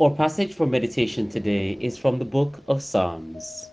Our passage for meditation today is from the book of Psalms,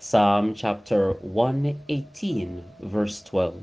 Psalm chapter 118, verse 12.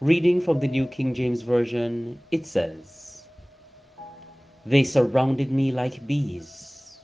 Reading from the New King James Version, it says, They surrounded me like bees,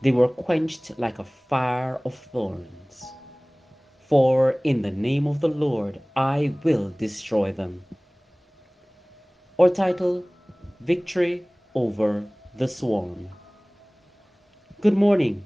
they were quenched like a fire of thorns. For in the name of the Lord I will destroy them. Our title, Victory over the swarm. Good morning.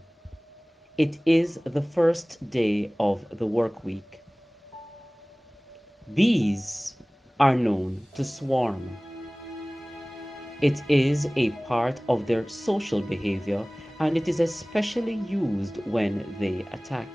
It is the first day of the work week. Bees are known to swarm. It is a part of their social behavior and it is especially used when they attack.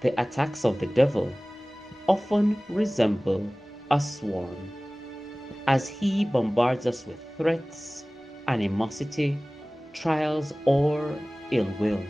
The attacks of the devil often resemble a swarm as he bombards us with threats, animosity, trials, or ill will.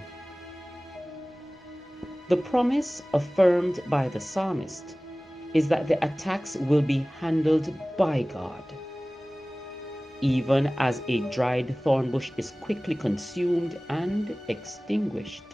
The promise affirmed by the psalmist is that the attacks will be handled by God. Even as a dried thorn bush is quickly consumed and extinguished,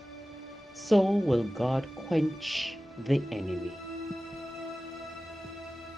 so will God quench the enemy.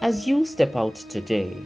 As you step out today,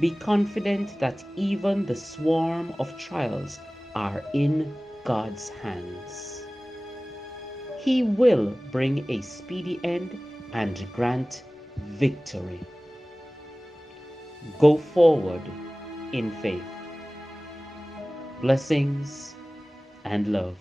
be confident that even the swarm of trials are in God's hands. He will bring a speedy end and grant victory. Go forward in faith. Blessings and love.